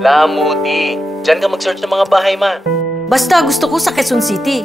Lamudi. Diyan ka mag-search ng mga bahay, ma. Basta gusto ko sa Quezon City.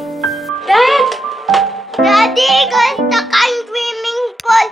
Dad! Daddy, gusto kang swimming pool.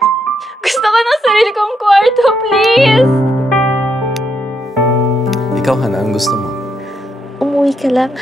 Gusto ko ng sarili kong kwarto, please! Ikaw, Hana, ang gusto mo? Umuwi ka lang.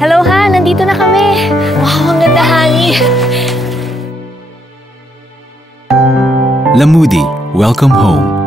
Hello, ha. Nandito na kami. Wow, ang ganda, honey. Lamudi, welcome home.